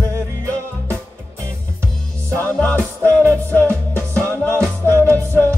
ფერია სანასტერებზე სანასტერებზე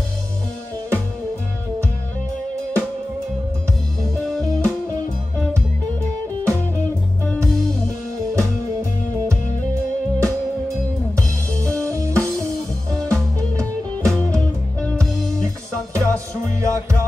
Santiago Suiaga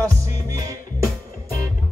βιασύνη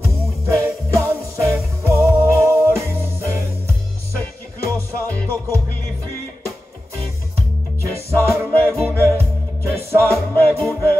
ούτε καν σε χώρισε σε κυκλώσαν το κογλίφι και σαρμέγουνε και σαρμέγουνε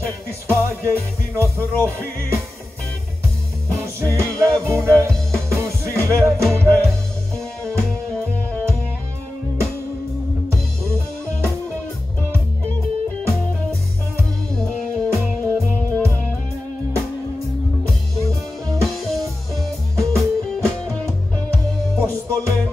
και τις φάγε οι κτηνοτρόφοι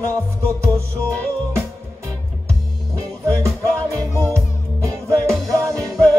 αυτό το ζώο που δεν κάνει μου, που δεν κάνει μπε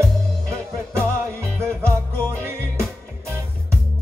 δεν πετάει, δεν δαγκώνει.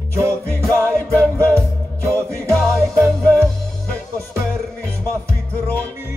Κι οδηγάει μπεμπέ, κι οδηγάει μπεμπέ δεν το σπέρνεις μα φυτρώνει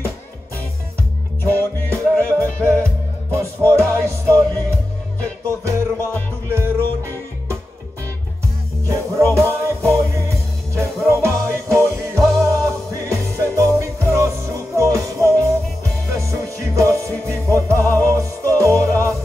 δώσει τίποτα ως τώρα.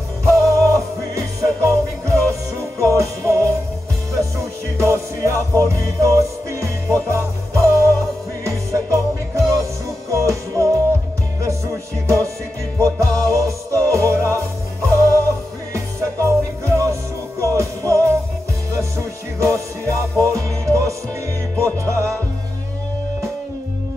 Άφησε το μικρό σου κόσμο. Δεν σου έχει δώσει απολύτως τίποτα. Άφησε το μικρό σου κόσμο